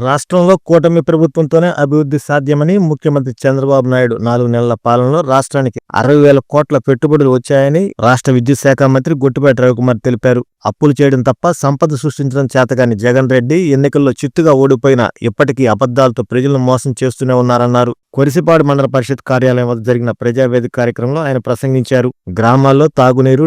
రాష్ట్రంలో కూటమి ప్రభుత్వంతోనే అభివృద్ధి సాధ్యమని ముఖ్యమంత్రి చంద్రబాబు నాయుడు నాలుగు నెలల పాలనలో రాష్ట్రానికి అరవై వేల కోట్ల పెట్టుబడులు వచ్చాయని రాష్ట్ర విద్యుత్ శాఖ మంత్రి గుట్టిపాటి రవికుమార్ తెలిపారు. అప్పులు చేయడం తప్ప సంపద సృష్టించడం చేతగాని జగన్ రెడ్డి ఎన్నికల్లో చిత్తుగా ఓడిపోయిన ఇప్పటికీ అబద్ధాలతో ప్రజలను మోసం చేస్తూనే ఉన్నారన్నారు. కొరిసిపాడు మండల పరిషత్ కార్యాలయం వద్ద జరిగిన ప్రజావేదిక కార్యక్రమంలో ఆయన ప్రసంగించారు. గ్రామాల్లో తాగునీరు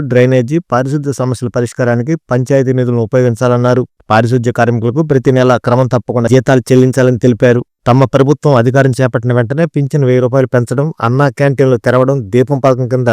డ్రైనేజీ పారిశుద్ధ్య సమస్యల పరిష్కారానికి పంచాయతీ నిధులను ఉపయోగించాలన్నారు. పారిశుద్ధ్య కార్మికులకు ప్రతి నెల క్రమం తప్పకుండా జీతాలు చెల్లించాలని తెలిపారు. తమ ప్రభుత్వం అధికారం చేపట్టిన వెంటనే పింఛన్ వెయ్యి రూపాయలు పెంచడం అన్నా క్యాంటీన్లు తెరవడం దీపం పథకం కింద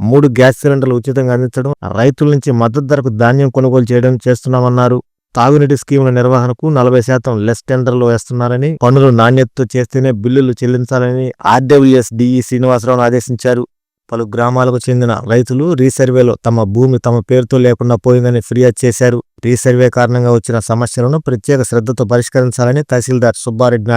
మూడు గ్యాస్ సిలిండర్లు ఉచితంగా అందించడం రైతుల నుంచి మద్దతు ధరకు ధాన్యం కొనుగోలు చేయడం చేస్తున్నామన్నారు. తాగునీటి స్కీముల నిర్వహణకు నలభై శాతం లెస్ టెండర్లు వేస్తున్నారని పనులు నాణ్యతతో చేస్తేనే బిల్లులు చెల్లించాలని ఆర్డబ్ల్యూఎస్ డిఈ శ్రీనివాసరావును ఆదేశించారు. పలు గ్రామాలకు చెందిన రైతులు రీసర్వేలో తమ భూమి తమ పేరుతో లేకుండా పోయిందని ఫిర్యాదు చేశారు. రీసర్వే కారణంగా వచ్చిన సమస్యలను ప్రత్యేక శ్రద్ధతో పరిష్కరించాలని తహసీల్దార్ సుబ్బారెడ్డిని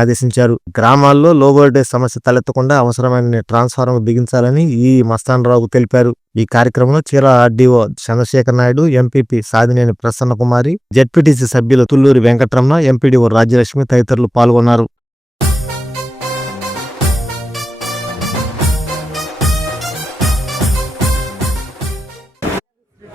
ఆదేశించారు. గ్రామాల్లో లో వోల్టేజ్ సమస్య తలెత్తకుండా అవసరమైన ట్రాన్స్ఫార్మర్ బిగించాలని ఈ మస్తానరావుకు తెలిపారు. ఈ కార్యక్రమంలో చీర RDO Chandrasekhar Naidu MPP Sadineni Prasanna Kumari ZPTC సభ్యులు తుల్లూరి వెంకటరమణ ఎంపీడీఓ రాజ్యలక్ష్మి తదితరులు పాల్గొన్నారు.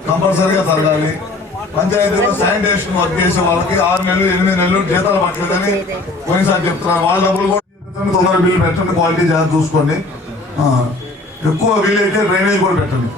కంపల్సరిగా జరగాలి. పంచాయతీలో శానిటేషన్ వర్క్ చేసే వాళ్ళకి ఆరు నెలలు ఎనిమిది నెలలు జీతాలు పట్టలేదని పోయినసారి చెప్తున్నారు. వాళ్ళ డబ్బులు కూడా తొందరగా బిల్లు పెట్టండి క్వాలిటీ జాగ్రత్త చూసుకోండి. ఎక్కువ వీలైతే డ్రైనేజ్ కూడా పెట్టండి.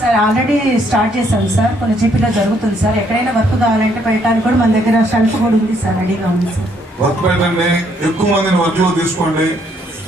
సార్ ఆల్రెడీ స్టార్ట్ చేశాం సార్. కొన్ని జీపీలో జరుగుతుంది సార్. ఎక్కడైనా వర్క్ కావాలంటే పెట్టడానికి కూడా మన దగ్గర షెల్ఫ్ కూడా ఉంది సార్ రెడీగా ఉంది సార్. వర్క్ పెట్టండి. ఎక్కువ మందిని వర్క్లో తీసుకోండి.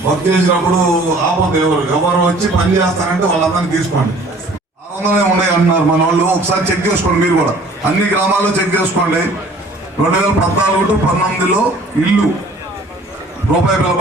వర్క్ చేసినప్పుడు ఆపదు ఎవరు. ఎవరు వచ్చి పని చేస్తారంటే వాళ్ళందరినీ తీసుకోండి. ఆరు ఉన్నాయి అంటున్నారు మన వాళ్ళు ఒకసారి చెక్ చేసుకోండి మీరు కూడా. అన్ని గ్రామాల్లో చెక్ చేసుకోండి. రెండు వేల పద్నాలుగు టు పంతొమ్మిదిలో ఇల్లు రూపాయి బిల్ల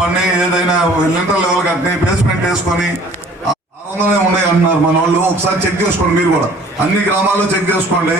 ఏదైనా లింటర్ లెవెల్ కట్టి బేస్మెంట్ వేసుకొని ఆరు వందలే ఉన్నాయి అంటున్నారు మన వాళ్ళు ఒకసారి చెక్ చేసుకోండి మీరు కూడా. అన్ని గ్రామాల్లో చెక్ చేసుకోండి.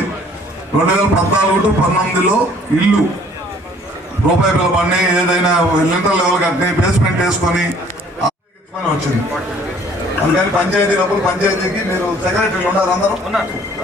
రెండు వేల పద్నాలుగు టు పంతొమ్మిదిలో ఇల్లు రూపాయి బిల్ల ఏదైనా లింటర్ లెవెల్ కట్టి బేస్మెంట్ వేసుకొని వచ్చింది. అందుకని పంచాయతీ లోపల పంచాయతీకి మీరు సెక్రటరీలు ఉన్నారు అందరూ?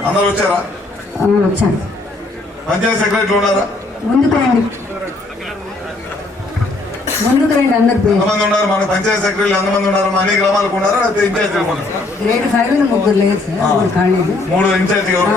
అందరూ వచ్చారా? పంచాయతీ సెక్రటరీలు ఉన్నారా? ముందుకు రండి. ముందుకు రండి అందరు ఎంతమంది ఉన్నారు? మన పంచాయతీ సెక్రటరీలు ఎంతమంది ఉన్నారు? మన గ్రామాలకు ఉన్నారా? లేకపోతే ఇన్ఛార్జీలు ఉన్నారా? గ్రేడ్ ఫైవ్ ముగ్గురు లేదు సార్ ముగ్గురు కాలేదు. మూడు ఇన్ఛార్జి ఎవరు.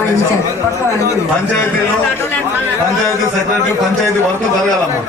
పంచాయతీలో పంచాయతీ సెక్రటరీ పంచాయతీ వర్క్ జరగాలమ్మా.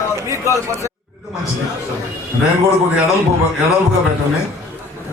నేను కూడా కొంచెం ఎడల్పు ఎడల్పుగా పెట్టండి.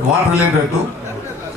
వాటర్ రిలేటెడ్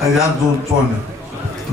అది జాగ్రత్త చూ- చూడండి.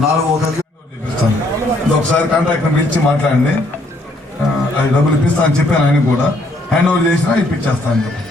నాలుగు ఒక చూపిస్తాను. ఒకసారి కాంట్రాక్టర్ పిలిచి మాట్లాడండి. అది డబ్బులు డబ్బులు ఇప్పిస్తానని చెప్పాను ఆయన కూడా. హ్యాండ్ ఓవర్ చేసినా ఇప్పించేస్తాను చెప్పి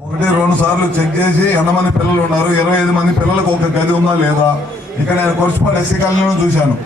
ఒకటి రెండు సార్లు చెక్ చేసి ఎంతమంది పిల్లలు ఉన్నారు ఇరవై ఐదు మంది పిల్లలకు ఒక గది ఉందా లేదా? ఇక్కడ నేను కొరచిపాడు ఎస్సీ కాలనీలో చూశాను.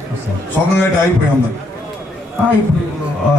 సొంతంగా అయితే అయిపోయి ఉంది.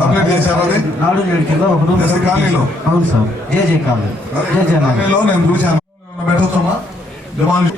కంప్లీట్ చేశారు అది? నాడు నేడు కింద ఒక రూమ్ కాలనీలో? అవును సార్. జేజే కాలనీ. జేజే కాలనీలో నేను చూశాను. పెట్టొచ్చమ్మా డిమాండ్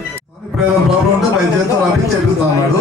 ఇప్పుడు ఏదైనా ప్రాబ్లం ఉంటే పది చేతితో రప్పించి చెప్పిస్తా అన్నాడు.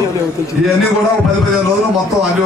ఇవన్నీ కూడా పది పదిహేను రోజులు మొత్తం అన్ని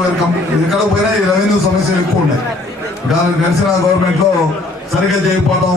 ఎక్కడ పోయినా ఈ రెవెన్యూ సమస్యలు ఎక్కువ ఉన్నాయి. గా- గడిచిన గవర్నమెంట్లో సరిగ్గా చేయకపోవడం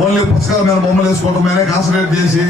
ఓన్లీ పుస్తకాల మీద బొమ్మలు వేసుకోవడం మీదే కాన్సన్ట్రేట్ చేసి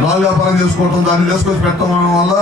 రాళ్ళు వ్యాపారం చేసుకోవడం దాన్ని తీసుకొచ్చి పెట్టడం వల్ల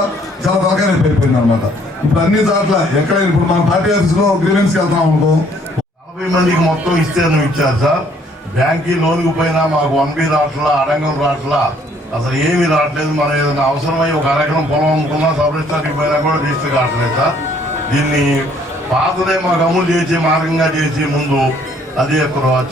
చాలా తలకాయ పెరిగిపోయింది అనమాట ఇప్పుడు అన్ని దాంట్లో ఎక్కడ ఇప్పుడు మన పార్టీ ఆఫీస్లో గ్రీవెన్స్ వెళ్తాం అనుకో. నలభై మందికి మొత్తం ఇస్తే నువ్వు ఇచ్చారు సార్. బ్యాంక్కి లోన్కి పోయినా మాకు వన్ బి రావట్లా అడంగం రావట్లా. అసలు ఏమీ రావట్లేదు మనం ఏదైనా అవసరమై ఒక అరెకరం పొలం అమ్ముకున్నా సబ్ రిజిస్టార్కి పోయినా కూడా రిజిస్టర్ కావట్లేదు సార్. దీన్ని పాతదే మాకు అమలు చేసి మార్గంగా చేసి ముందు అది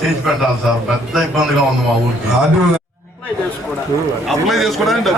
చేసి పెట్టాలి సార్. పెద్ద ఇబ్బందిగా ఉంది మా ఊరికి. అప్లై చేసుకోవడానికి.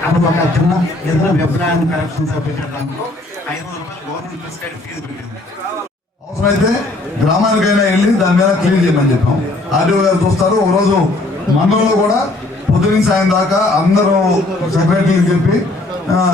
అని ఒక చిన్న ఏదైనా వ్యవసాయం కరెక్షన్స్ పెట్టడానికి ఐదు వందల రూపాయలు గవర్నమెంట్ ప్రిస్క్రైబ్ ఫీజు పెట్టింది అవసరమైతే గ్రామానికైనా వెళ్ళి దాని మీద క్లియర్ చేయమని చెప్పాం. ఆర్డీఓ గారు చూస్తారు ఒక రోజు మండలంలో కూడా పొద్దున్న సాయం దాకా అందరూ సెక్రటరీకి చెప్పి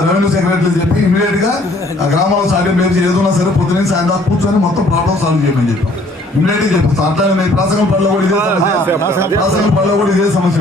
రెవెన్యూ సెక్రటరీకి చెప్పి ఇమీడియట్గా ఆ గ్రామాల్లో సాధ్యం ఏదైనా సరే పొద్దున్న సాయం దాకా కూర్చొని మొత్తం ప్రాబ్లం సాల్వ్ చేయమని చెప్పాం. ఇమీడియట్గా చెప్పిస్తాం అట్లానే మీ ప్రాసంగం పనిలో కూడా ఇదే సమస్య. ప్రాసంగం పనిలో కూడా ఇదే సమస్య.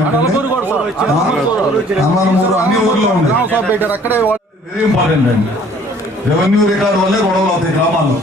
అన్ని ఊర్లో ఉంది వెరీ ఇంపార్టెంట్ అండి రెవెన్యూ రికార్డు వల్లే గొడవలు అవుతాయి గ్రామాల్లో.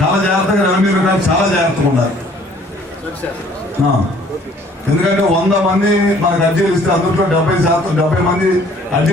చాలా జాగ్రత్తగా రెవెన్యూ రికార్డు చాలా జాగ్రత్తగా ఉండాలి. ఎందుకంటే వంద మంది మనకు అర్జీలు ఇస్తే అందులో డెబ్బై శాతం డెబ్బై మంది అర్జీ